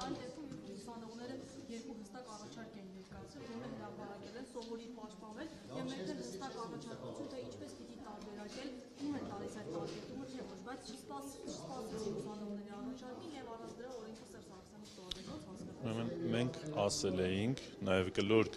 այն դեպքում ուսանողները երկու հստակ առաջարկ են ներկայացրել, որը հրապարակել են սովորի պաշտպանվել եւ մեկ էլ հստակ առաջարկություն, թե ինչպես պիտի տարբերակել, ում են տալիս այդ տարբերումը, թե ոչ, բայց չսպասեցին ուսանողների առաջարկին եւ առանց դրա օրենքը Սերժ Սարգսյանը ստորագրել, հասկանում։ Ուրեմն մենք ասել էինք նաև կլոր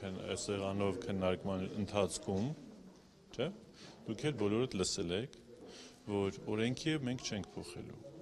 սեղանով քննարկման ընթացքում, չէ՞։ Դուք էլ բոլորդ լսել եք, որ օրենքի մենք չենք փոխելու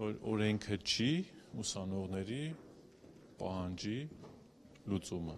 որ օրենքը չի ուսանողների պահանջի լուծումը։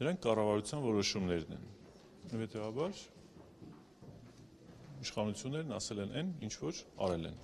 Դրանք կառավարության որոշումներն են։ Հետևաբար իշխանություններն ասել են այն, ինչ որ արել են։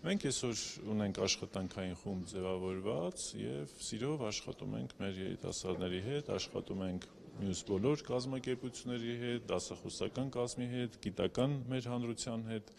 Մենք այսօր ունենք աշխատանքային խումբ ձևավորված եւ սիրով աշխատում ենք մեր երիտասարդների հետ, աշխատում ենք մյուս բոլոր կազմակերպությունների հետ, դասախոսական կազմի հետ, գիտական մեր հանրության հետ,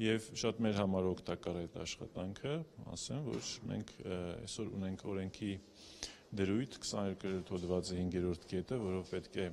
եւ շատ մեր համար օգտակար է այդ աշխատանքը, ասեմ, որ մենք այսօր ունենք օրենքի դրույթ 22-րդ հոդվածի 5-րդ կետը, որով պետք է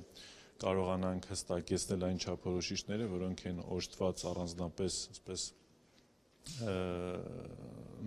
կարողանանք հստակեցնել այն չափորոշիչները, որոնք են օժտված առանձնապես, այսպես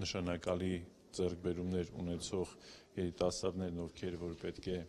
նշանակալի ձեռքբերումներ ունեցող երիտասարդներն, ովքեր որ պետք է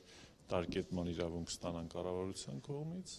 տարկետման իրավունք ստանան կառավարության կողմից։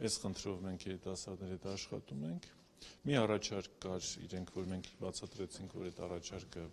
Այս խնդրով մենք երիտասարդների հետ աշխատում ենք Մի առաջարկ կար, իրենք որ մենք բացատրեցինք, որ այդ առաջարկը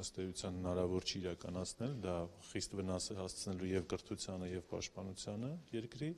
ըստ էության հնարավոր չի իրականացնել, դա խիստ վնաս է հասցնելու եւ կրթությանը եւ պաշտպանությանը երկրի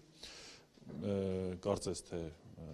կարծես թե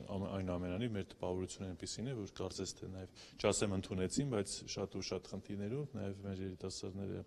այնուամենայնիվ մեր տպավորությունը այնպեսին է, որ կարծես թե նաև չասեմ ընդունեցին, բայց շատ ու շատ խնդիրներով նաև մեր երիտասարդները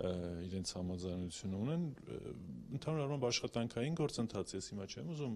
իրենց համաձայնությունը ունեն ընդհանուր առմամբ աշխատանքային գործընթաց ես հիմա չեմ ուզում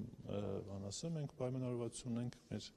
բան ասեմ մենք պայմանավորվածություն ունենք մեր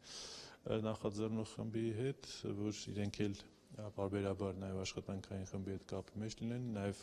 նախաձեռնող խմբի հետ, որ իրենք էլ բարբերաբար նաև աշխատանքային խմբի հետ կապի մեջ լինեն, նաև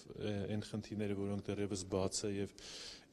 այն խնդիրները, որոնք դեռևս բաց է եւ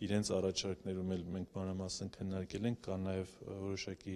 իրենց առաջարկներում էլ մենք մանրամասն քննարկել ենք, կան նաև որոշակի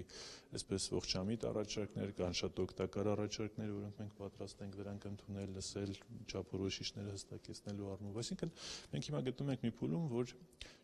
այսպես ողջամիտ առաջարկներ, կան շատ օգտակար առաջարկներ, որոնք մենք պատրաստ ենք դրանք ընդունել, լսել, չափորոշիչները հստակեցնելու առումով։ Այսինքն մենք հիմա գտնում ենք մի փուլում, որ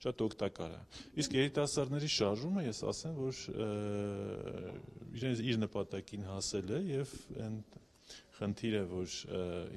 շատ օգտակար է։ Իսկ երիտասարդների շարժումը ես ասեմ, որ իրենց իր նպատակին հասել է եւ այն խնդիրը, որ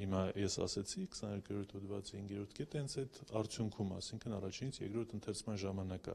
հիմա ես ասեցի 22-րդ հոդվածի 5-րդ կետ հենց այդ արդյունքում, ասինքն առաջինից երկրորդ ընթերցման ժամանակա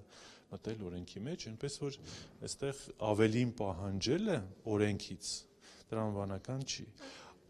մտել օրենքի մեջ, այնպես որ այստեղ ավելին պահանջելը օրենքից դրամաբանական չի։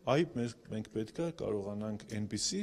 Այ մենք պետքա կարողանանք այնպիսի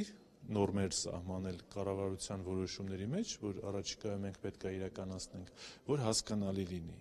նորմեր սահմանել կառավարության որոշումների մեջ, որ առաջիկայում մենք պետք է իրականացնենք, որ հասկանալի լինի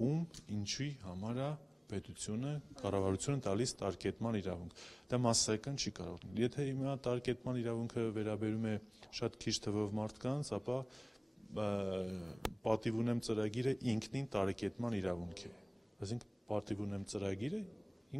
ում ինչի համար է պետությունը, կառավարությունը տալիս տարկետման իրավունք։ Դա massայական չի կարող լինել։ Եթե հիմա տարկետման իրավունքը վերաբերում է շատ քիչ թվով մարդկանց, ապա պատիվ ունեմ ծրագիրը ինքնին տարեկետման իրավունք է։ Այսինքն պատիվ ունեմ ծրագիրը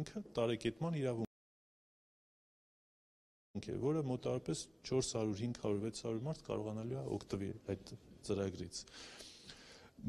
ինքը տարեկետման իրավունք է, որը մոտավորապես 400, 500, 600 մարդ կարողանալու է օգտվել այդ ծրագրից։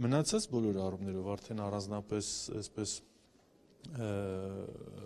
Մնացած բոլոր առումներով արդեն առանձնապես այսպես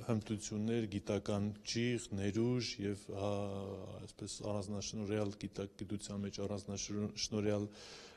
հմտություններ, գիտական ճիղ, ներուժ եւ այսպես առանձնաշնորհյալ գիտության մեջ առանձնաշնորհյալ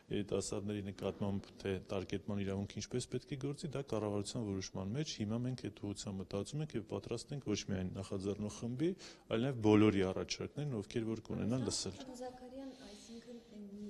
երիտասարդների նկատմամբ թե տարկետման իրավունքը ինչպես պետք է գործի, դա կառավարության որոշման մեջ հիմա մենք այդ ուղղությամբ մտածում ենք եւ պատրաստ ենք ոչ միայն նախաձեռնող խմբի, այլ նաեւ բոլորի առաջարկներն, ովքեր որ կունենան լսել։ Զաքարյան, այսինքն մի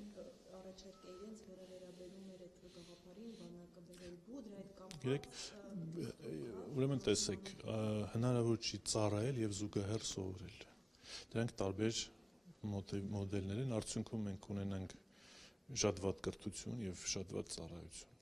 առաջարկ է իրենց, որը վերաբերում էր այդ գաղափարին, բանակը բերել բու, դրա այդ կապ Գիտեք, ուրեմն տեսեք, հնարավոր չի ծառայել եւ զուգահեռ սովորել։ Դրանք տարբեր մոդելներ են, արդյունքում մենք ունենանք շատ վատ կրթություն եւ շատ վատ ծառայություն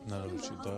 հնարավոր չի դա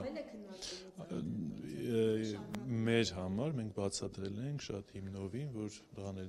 մեր համար մենք բացատրել ենք շատ հիմնովին որ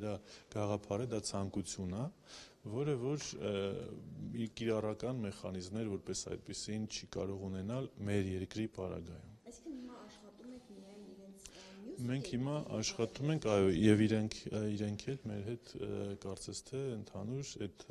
դա գաղափար է դա ցանկություն է որը որ կիրառական մեխանիզմներ որպես այդպեսին չի կարող ունենալ մեր երկրի պարագայում Մենք հիմա աշխատում ենք, այո, եւ իրենք իրենք էլ մեր հետ կարծես թե ընդհանուր այդ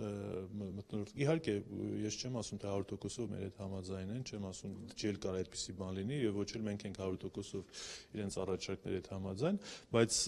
մտնորդ իհարկե ես չեմ ասում թե 100%-ով մեր հետ համաձայն են, չեմ ասում չել կար այդպիսի բան լինի եւ ոչ էլ մենք ենք 100%-ով իրենց առաջարկների հետ համաձայն, բայց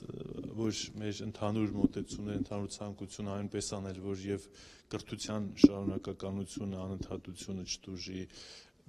որ մեր ընդհանուր մոտեցումները, ընդհանուր ցանկությունը այնպես անել, որ եւ կրթության շարունակականությունը, անընդհատությունը չտուժի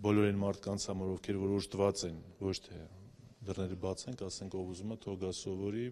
բոլոր այն մարդկանց համար, ովքեր որ օժտված են, ոչ թե դռները բացենք, ասենք ով ուզում է թող գա սովորի,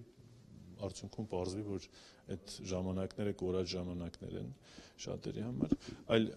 արդյունքում պարզվի, որ այդ ժամանակները կորած ժամանակներ են շատերի համար, այլ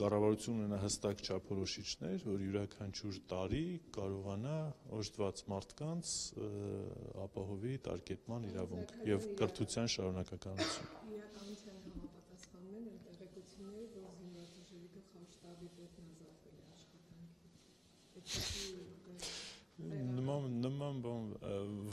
կառավարությունը ունենա հստակ չափորոշիչներ, որ յուրաքանչյուր տարի կարողանա օժտված մարդկանց ապահովի տարկետման իրավունք եւ կրթության շարունակականություն։ Իրականության համապատասխանում են տեղեկությունները, որ զինվորների գլխաշտաբի պետ նազարվել է Նման նման բան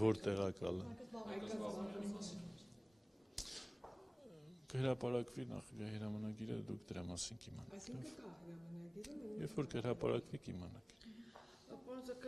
որ տեղակալ է։ Կհրապարակվի նախ հրամանագիրը դուք դրա մասին կիմանաք։ Այսինքն կա հրամանագիրը, Երբ որ կհրապարակվի կիմանաք։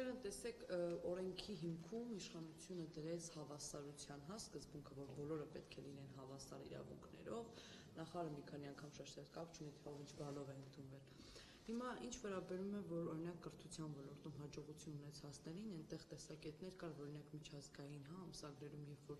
Պարոն տեսեք օրենքի հիմքում իշխանությունը դրեց հավասարության հա սկզբունքը, որ բոլորը պետք է լինեն հավասար իրավունքներով, նախարարը մի քանի անգամ շեշտեց կապ չունի թե ով ինչ բալով է ընդունվել։ Հիմա ինչ վերաբերում է որ օրինակ կրթության ոլորտում հաջողություն ունեցածներին, այնտեղ տեսակետներ կար, որ օրինակ միջազգային հա ամսագրերում երբ որ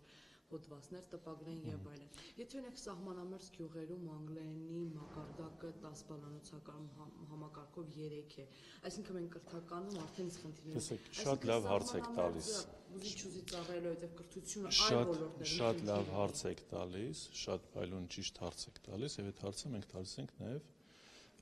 հոդվածներ տպագրեն եւ այլն։ Եթե օրինակ սահմանամերձ գյուղերում անգլերենի մակարդակը 10 բալանոցական համակարգով 3 է, այսինքն մենք կրթականում արդեն իսկ խնդիրներ Տեսեք, շատ լավ հարց եք տալիս։ Ուզի չուզի ծառայելու այդ կրթությունը այլ ոլորտներում շատ լավ հարց եք տալիս, շատ այլուն ճիշտ հարց եք տալիս եւ այդ հարցը մենք տալիս ենք նաեւ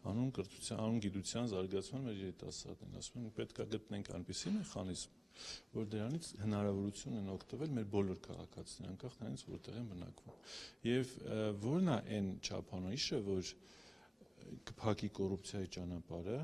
անուն կրթության, անուն գիտության զարգացման մեր երիտասարդներին։ Ասում են պետք է գտնենք այնպիսի մեխանիզմ, որ դրանից հնարավորություն են օգտվել մեր բոլոր քաղաքացիները, անկախ նրանից որտեղ են բնակվում։ Եվ որն է այն չափանիշը, որ կփակի կոռուպցիայի ճանապարհը,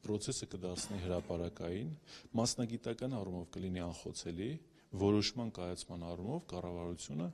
process-ը կդարձնի հրաապարակային, մասնագիտական առումով կլինի անխոցելի, որոշման կայացման առումով կառավարությունը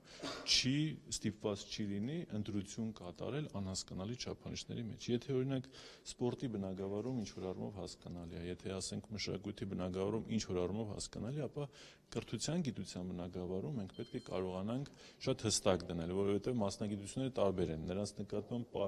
չի ստիպված չի լինի ընտրություն կատարել անհասկանալի չափանիշների մեջ։ Եթե օրինակ սպորտի բնագավառում ինչ որ առումով հասկանալի է, եթե ասենք մշակույթի բնագավառում ինչ որ առումով հասկանալի, ապա կրթության գիտության բնագավառում մենք պետք է կարողանանք շատ հստակ դնել, որովհետև մասնագիտությունները տարբեր են։ Նրանց նկատմամբ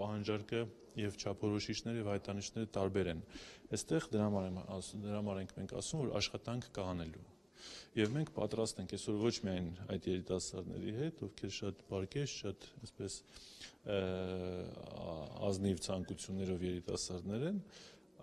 պահանջարկը եւ չափորոշիչները եւ հայտանիշները տարբեր են։ Այստեղ դրա համար դրա համար ենք մենք ասում, որ աշխատանք կա Եվ մենք պատրաստ ենք այսօր ոչ միայն այդ երիտասարդների հետ, ովքեր շատ բարգեշ, շատ այսպես ազնիվ ցանկություններով երիտասարդներ են,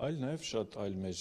այլ նաև շատ այլ մեր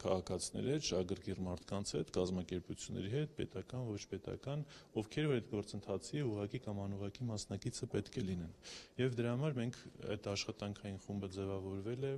քաղաքացիների հետ, շագրգիռ մարդկանց հետ, կազմակերպությունների հետ, պետական, ոչ պետական, ովքեր որ այդ գործընթացի ուղակի կամ անուղակի մասնակիցը պետք է լինեն։ Եվ դրա համար մենք այդ աշխատանքային խումբը ձևավորվել է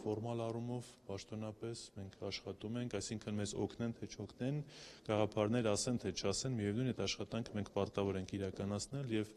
ֆորմալ առումով, պաշտոնապես մենք աշխատում ենք, այսինքն մեզ օգնեն թե չօգնեն, գաղափարներ ասեն թե չասեն, միևնույն այդ աշխատանքը մենք պարտավոր ենք իրականացնել եւ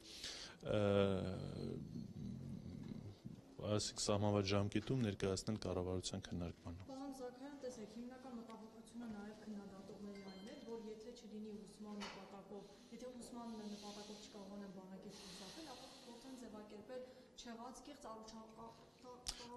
ասիկ սահմանված ժամկետում ներկայացնել կառավարության քննարկմանը։ Պարոն Զաքարյան, տեսեք, հիմնական մտահոգությունը նաև քննադատողների այն է, որ եթե չլինի ուսման նպատակով, եթե ուսման նպատակով չկարողանան բանակից խուսափել, ապա փորձեն ձևակերպել չեղած կեղծ առողջական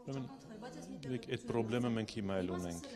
բայց ես մի Դեք այդ խնդրեմը մենք հիմա էլ ունենք։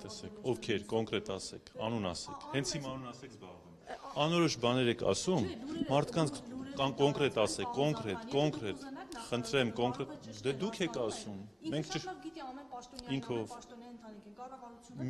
Տեսեք, ովքեր կոնկրետ ասեք, անուն ասեք։ Հենց հիմա անուն ասեք զբաղվում։ Անորոշ բաներ եք ասում, մարդկանց կան կոնկրետ ասեք, կոնկրետ, կոնկրետ։ Խնդրեմ, կոնկրետ։ Դե դուք եք ասում։ Մենք Ինքով։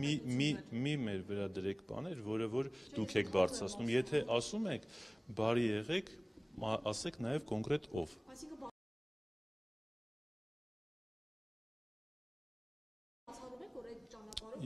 մի մի մի մեր վերադրեք բաներ, որը որ դուք եք բարձրացնում։ Եթե ասում եք, բարի եղեք, ասեք նաև կոնկրետ ով։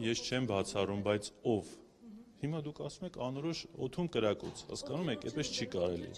Ես չեմ բացառում, բայց ով։ Հիմա դուք ասում եք անորոշ օթում կրակոց, հասկանում եք, այդպես չի կարելի։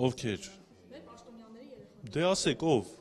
Ովքեր։ մեր պաշտոնյաների երեխաները Դե ասեք ով։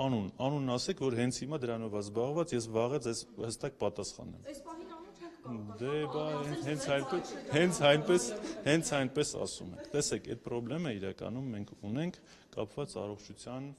Անուն, անունն ասեք, որ հենց հիմա դրանով է զբաղված, ես վաղը ձեզ հստակ պատասխանեմ։ այս պահին անուն չենք կարող Դե բա հենց այնպես հենց այնպես հենց այնպես ասում եք։ Տեսեք, այդ խնդրեմը իրականում մենք ունենք կապված առողջության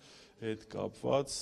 հետ կապված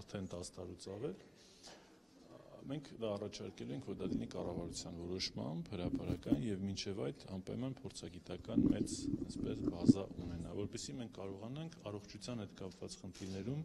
արդեն 10 տարուց ավել մենք դա առաջարկել ենք, որ դա լինի կառավարության որոշմամբ, հրապարական եւ մինչեւ այդ անպայման փորձագիտական մեծ, այսպես բազա ունենա, որովհետեւ մենք կարողանանք առողջության հետ կապված խնդիրներում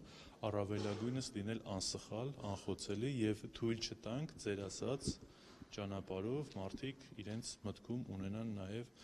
առավելագույնս լինել անսխալ, անխոցելի եւ թույլ չտանք ձեր ասած ճանապարհով մարդիկ իրենց մտքում ունենան նաեւ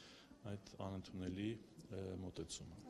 այդ անընդունելի մոտեցումը։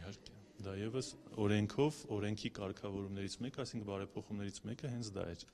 Իհարկե։ Դա եւս օրենքով, օրենքի կարգավորումներից մեկը, այսինքն բարեփոխումներից մեկը հենց դա էր։